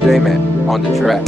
Jaymat on the track.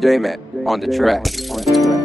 Jaymat on the track.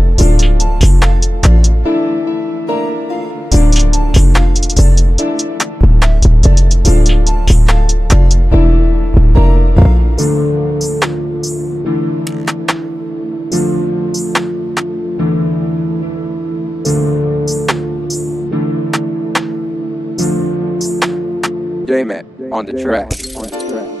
Jaymat on the track.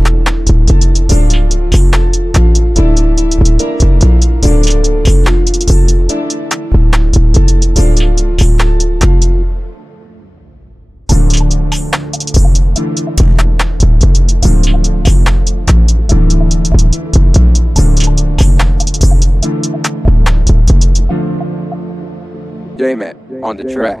Jaymat on the track.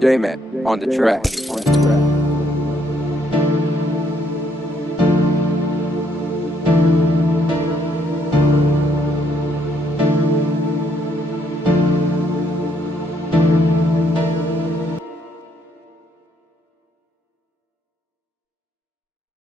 Jaymat on the track.